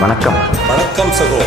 வணக்கம். வணக்கம் சகோ.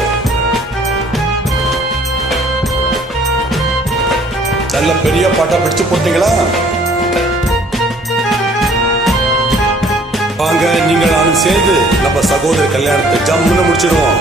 நல்ல பெரிய பாட்டா பிடிச்சு போட்டீங்களா? வாங்க நீங்களும் நானும் சேர்ந்து நம்ம சகோதர கல்யாணத்தை ஜம்முன்னு முடிச்சிடுவோம்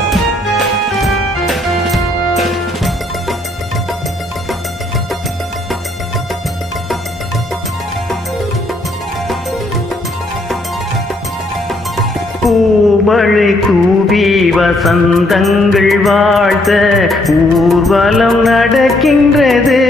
பூமழை தூவி வசந்தங்கள் வாழ்த்த ஊர்வலம் நடக்கின்றது.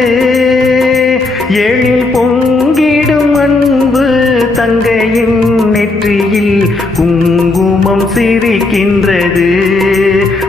எழில் பொங்கிடும் அன்பு தங்கையின் நெற்றியில் குங்குமம் சிரிக்கின்றது.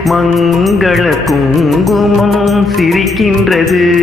மங்கள குங்குமம் சிரிக்கின்றது.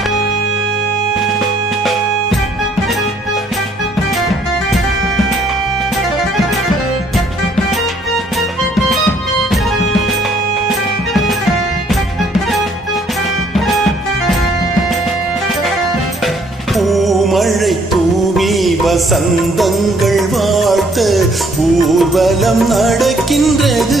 மழை தூவி வசந்தங்கள் வாழ்த்த ஊர்வலம் நடக்கின்றது.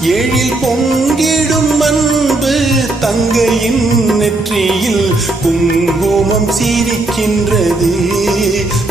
எழில் பொங்கிடும் அன்பு தங்கையின் நெற்றியில் குங்குமம் சிரிக்கின்றது.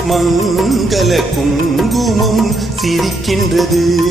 மங்கள குங்குமம் சிரிக்கின்றது.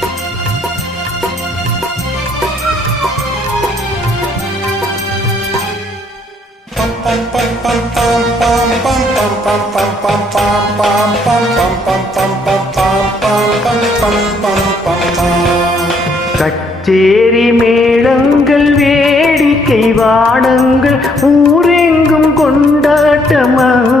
கச்சேரி மேளங்கள் வேடிக்கை வாடங்கள் ஊரெங்கும் கொண்டாட்டமா?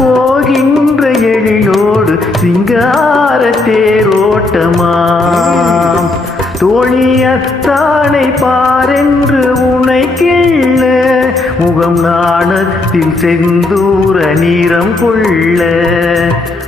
போகின்ற எழிலோடு சிங்கார தேரோட்டமாம் தோழியத்தானை பாரென்று உனை கிள்ள முகம் நாணத்தில் செந்தூர நீரம் கொள்ள.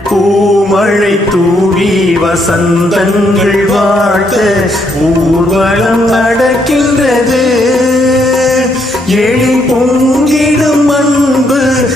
பூமழை தூவி வசந்தங்கள் வாழ்த்த ஊர்வலம் நடக்கின்றது. எழி பொங்கிடும் மண்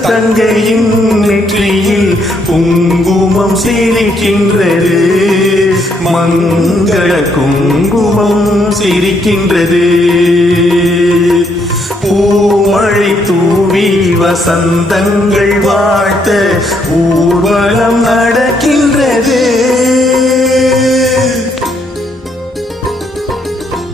தங்கையின் நெற்றியில் குங்குமம் சிரிக்கின்றது. மங்கள குங்குமம் சிரிக்கின்றது. பூமழை தூவி வசந்தங்கள் வாழ்த்த ஊர்வலம் நடக்கின்றது.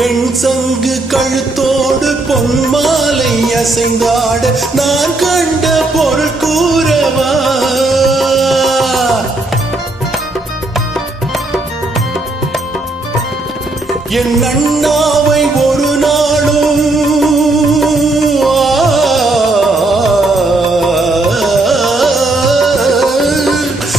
பெண் சங்கு கழுத்தோடு பொன்மாலை அசைந்தாட நான் கண்ட பொருள் கூறவா? என் அண்ணாவை ஓ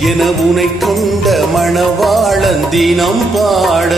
என உனை கொண்ட மணவாளன் தினம் பாட.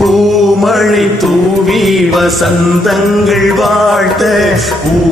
பூமழை தூவி வசந்தங்கள் வாழ்த்த.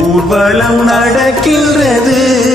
ஊர்வலம் நடக்கின்றது.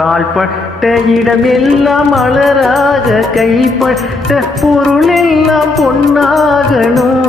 கால்பட்ட இடமெல்லாம் அலராக கைப்பட்ட பொருள் எல்லாம் பொன்னாகணும்.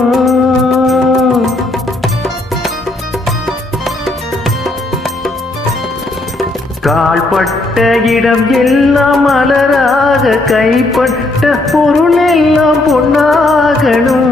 கால்பட்ட இடம் எல்லாம் அலராக கைப்பட்ட பொருள் எல்லாம் பொன்னாகணும்.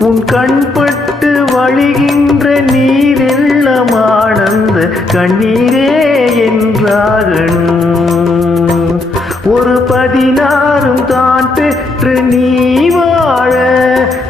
உன் கண்பட்டு வழிகின்ற நீரெல்லாம் ஆனந்த கண்ணீரே என்றாகணும். ஒரு பதினாறும் தான் பெற்று நீ வாழ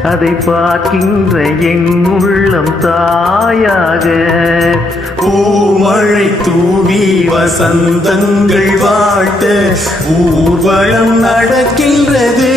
அதை பார்க்கின்ற என் உள்ளம் தாயாக. பூமழை தூவி வசந்தங்கள் வாழ்த்த ஊர்வலம் நடக்கின்றது.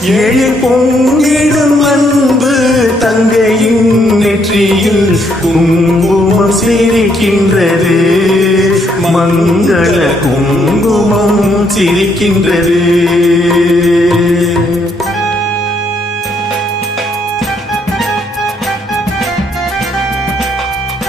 எழில் பொங்கிடும் அன்பு தங்கையின் நெற்றியில் குங்குமம் சிரிக்கின்றது. மங்கள குங்குமம் சிரிக்கின்றது.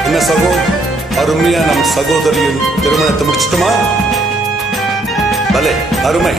என்ன சகோ? அருமையா நம் சகோதரியின் திருமணத்தை முடிச்சிட்டுமா? பலே அருமை.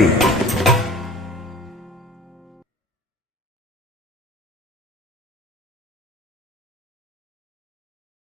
Murphy.